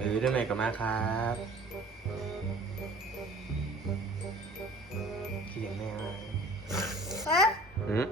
หรือด้วยไหมกับมาครับคิดถึงแม่มากฮะหืม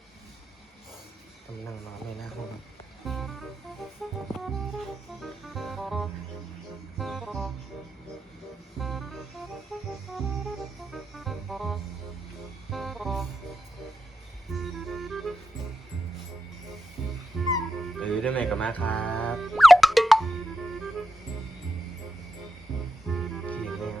หรือด้วยไหมกับมาครับคิดถึงแม่ม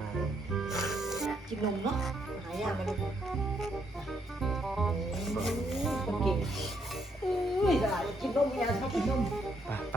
ากกินนมเนาะหายากไปเลยคนเก่งอุ้ยได้กินนมเนี่ยชอบกินนมไปไป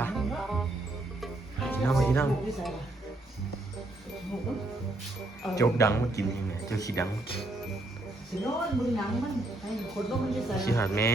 กินน้ำไปกินน้ำโจกดังมากินยังไงเจอขี้ดังมากินสินอนมึงหนังมันคนนมมันจะใส่ขี้หาดแม่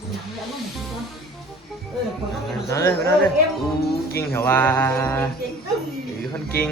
นนมเป็นยาเอานมกินไปนอนหนังแล้วนมกินก่อนเลยนั่นเลยอู้เก่งแถวว่าเก่งอึ้งหรือคนเก่ง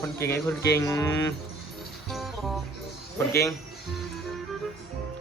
คนเก่งไอ้คนเก่งคนเก่ง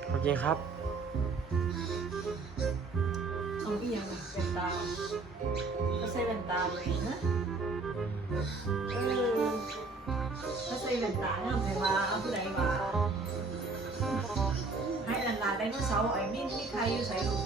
คนเก่งครับเอาอีหยังเป็นตาเขาใส่แว่นตาเลยนะเออถ้าใส่แว่นตาเนี่ยใครมาเอาผู้ใดมา โนเสาร์ไอ้นี่มีใครอยู่ใส่ลูก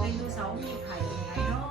ไดโนเสาร์มีไข่อยู่ไหนเนาะ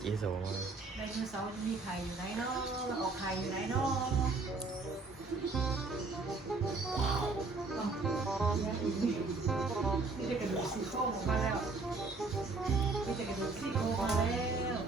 เจโซมาไดโนเสาร์มีไข่อยู่ไหนเนาะออกไข่อยู่ไหนเนาะอ้าวนี่จะกระดูกซี่โครงออกมาแล้วนี่จะกระดูกซี่โครงมาแล้ว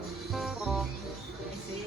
ไอ้สิ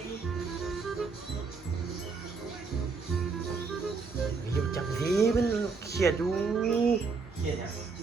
อยู่จังทีมันเขียดดูเครียดอะ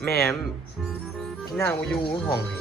แม่พี่นางมาอยู่ห้องไหน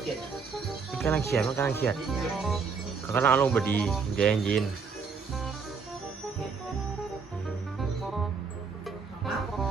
เครียดอะมันกำลังเขียดมันกำลังเขียดเขากำลังอารมณ์บดีเย็นเย็น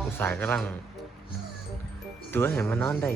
อุตส่าห์กำลัง ตัวเห็นมันนอนได้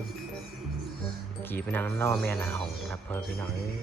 กี่ไปนั่งล่าแม่หนาห้องครับเพื่อพี่น้องเอ้ย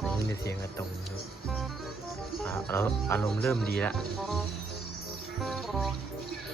ได้ยินแต่เสียงกระตุงอะเราอารมณ์เริ่มดีแล้ว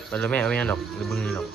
ไปแล้วแม่ไม่งั้นหรอกหรือบึงหรอก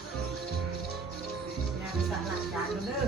อย่าไปสั่งหลังจานกันเด้อ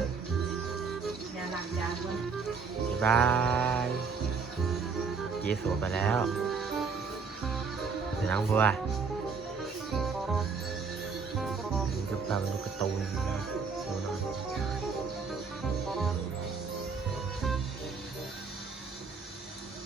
อย่าหลังจานกันบ๊ายบายเจ๊สวยไปแล้วเดี๋ยวน้องบัวดูตามดูการ์ตูนนะดูหน่อย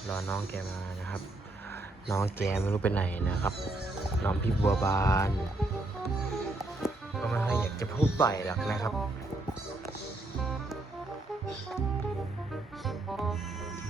รอน้องแกมานะครับ น้องแกไม่รู้ไปไหนนะครับ น้องพี่บัวบานก็ไม่ค่อยอยากจะพูดบ่อยหรอกนะครับ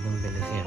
มันเป็นเสียง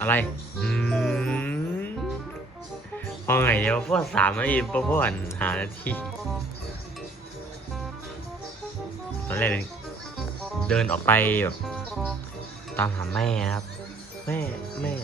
อะไร อืม พอไงเดี๋ยวพวกสามนาทีพวกพวกหานาทีตอนแรกเดินออกไปแบบตามหาแม่ครับ แม่แม่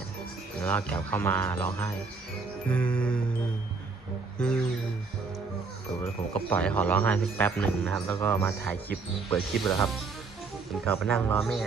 แล้วเราแกลบเข้ามาร้องไห้อืมอืมผมผมก็ปล่อยให้เขาร้องไห้สักแป๊บหนึ่งนะครับ แล้วก็มาถ่ายคลิปเปิดคลิปแล้วครับเป็นเขาไปนั่งรอแม่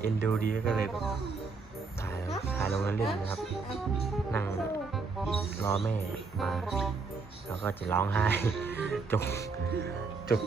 เอ็นดูดีก็เลยถ่ายถ่ายลงเล่นนะครับ นั่ง รอแม่มา แล้วก็จะร้องไห้ จก จก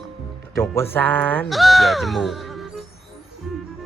จกว่าซานแย่จมูก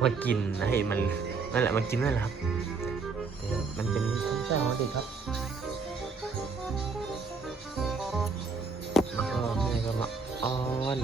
มากินนะให้มันนั่นแหละมันกินนั่นแหละครับ มันเป็นธรรมชาติของเด็กครับแล้วก็แม่ก็มาอ้อน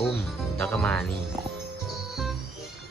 อุ้มแล้วก็มานี่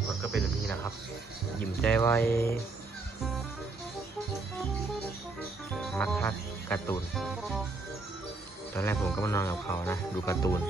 มันก็เป็นแบบนี้นะครับ ยิ้มใจไว มักคักการ์ตูน ตอนแรกผมก็มานอนกับเขานะ ดูการ์ตูน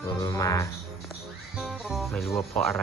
ไปๆมาๆไม่รู้ว่าเพราะอะไร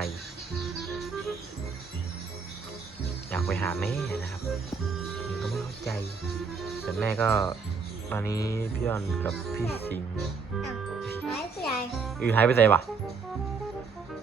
อยากไปหาแม่นะครับยังก็ไม่เข้าใจส่วนแม่ก็ตอนนี้พี่ออนกับพี่สิงห์หายไปไหนอือหายไปไหนวะ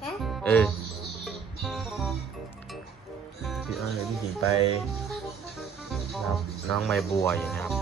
ฮะเออ ไปรับน้องใบบัวอยู่นะครับ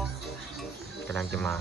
กำลังจะมา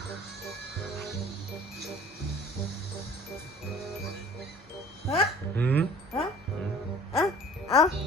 ฮะหืมฮะหืมเอาเอาเอาเอา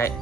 เฮ้ย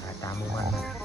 สายตามุ่งมั่นะ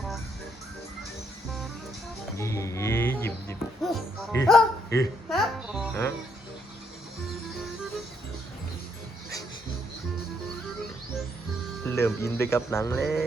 เริ่มอินไปกับหนังแล้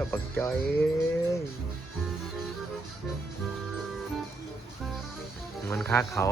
วปักจอยมันค่าเขา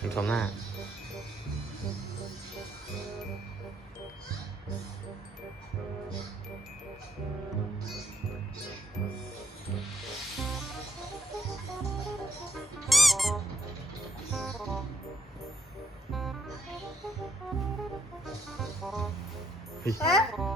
มันชมหน้า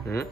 หืม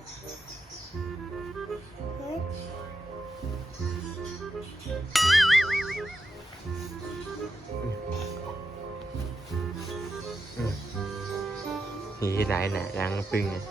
นี่ไหนน่ะยังปึงเนี่ย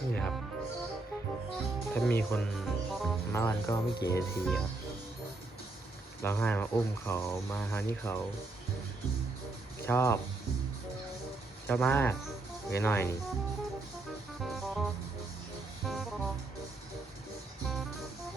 นี่ครับ ถ้ามีคนมาวันก็ไม่กี่นาทีครับร้องไห้มาอุ้มเขามาหาที่เขา ชอบ ชอบมากเยอะหน่อยนี่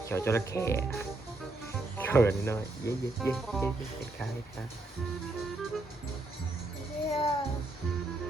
เขียวจระเข้เขินหน่อยเย้เย้เย้เย้เย้เย้ค่ะเย้ค่ะ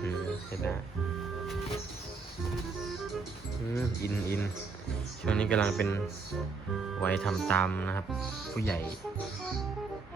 อืมเห็นนะอืมอินอินช่วงนี้กำลังเป็นวัยทำตามนะครับ ผู้ใหญ่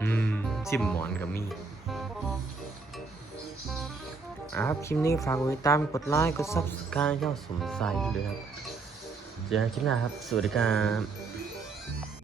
อืมชิมหมอนกับมีดอ่ ครับคลิปนี้ฝากกดติดตามกดไลค์กดซับสไครต์ช่องสมใสด้วยครับเจอกันคลิปหน้าครับ สวัสดีครับ